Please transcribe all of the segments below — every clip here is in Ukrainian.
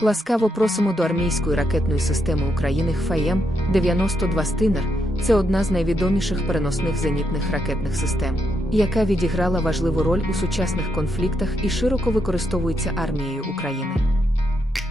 Ласкаво просимо до армійської ракетної системи України ХФАЄМ-92 Стинер. Це одна з найвідоміших переносних зенітних ракетних систем, яка відіграла важливу роль у сучасних конфліктах і широко використовується армією України.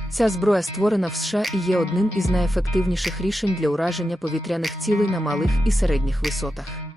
Ця зброя створена в США і є одним із найефективніших рішень для ураження повітряних цілей на малих і середніх висотах.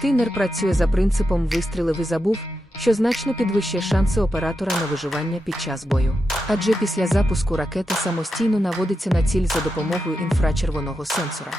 Стинер працює за принципом вистрілив і забув, що значно підвищує шанси оператора на виживання під час бою. Адже після запуску ракета самостійно наводиться на ціль за допомогою інфрачервоного сенсора.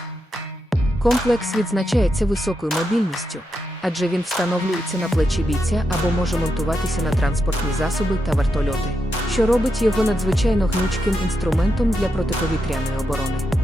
Комплекс відзначається високою мобільністю, адже він встановлюється на плечі бійця або може монтуватися на транспортні засоби та вертольоти, що робить його надзвичайно гнучким інструментом для протиповітряної оборони.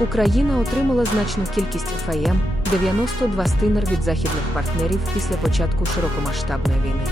Україна отримала значну кількість ФАЄМ 92 стинер від західних партнерів після початку широкомасштабної війни.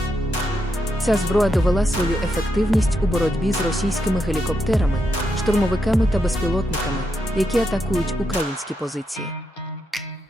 Ця зброя довела свою ефективність у боротьбі з російськими гелікоптерами, штурмовиками та безпілотниками, які атакують українські позиції.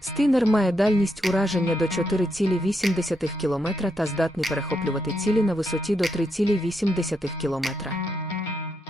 Стинер має дальність ураження до 4,8 км та здатний перехоплювати цілі на висоті до 3,8 км.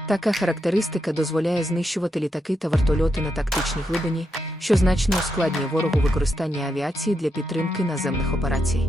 Така характеристика дозволяє знищувати літаки та вертольоти на тактичній глибині, що значно ускладнює ворогу використання авіації для підтримки наземних операцій.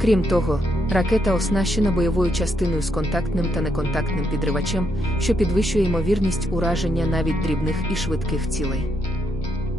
Крім того, ракета оснащена бойовою частиною з контактним та неконтактним підривачем, що підвищує ймовірність ураження навіть дрібних і швидких цілей.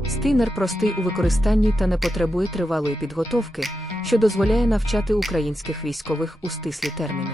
Стинер простий у використанні та не потребує тривалої підготовки, що дозволяє навчати українських військових у стислі терміни.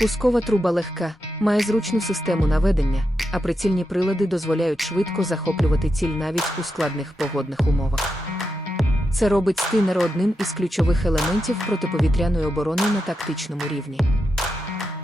Пускова труба легка, має зручну систему наведення, а прицільні прилади дозволяють швидко захоплювати ціль навіть у складних погодних умовах. Це робить стинер одним із ключових елементів протиповітряної оборони на тактичному рівні.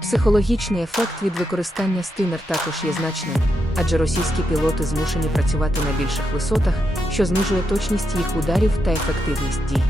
Психологічний ефект від використання стинер також є значним, адже російські пілоти змушені працювати на більших висотах, що знижує точність їх ударів та ефективність дій.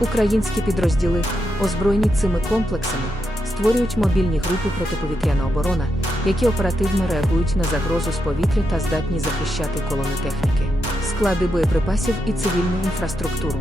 Українські підрозділи, озброєні цими комплексами, створюють мобільні групи протиповітряна оборона, які оперативно реагують на загрозу з повітря та здатні захищати колони техніки, склади боєприпасів і цивільну інфраструктуру.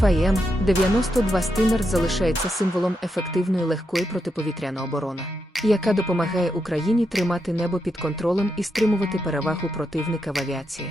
ФАЄМ 92 стинер залишається символом ефективної легкої протиповітряної оборони, яка допомагає Україні тримати небо під контролем і стримувати перевагу противника в авіації.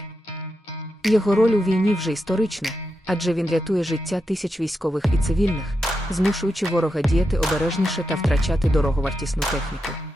Його роль у війні вже історична, адже він рятує життя тисяч військових і цивільних, змушуючи ворога діяти обережніше та втрачати дороговартісну техніку.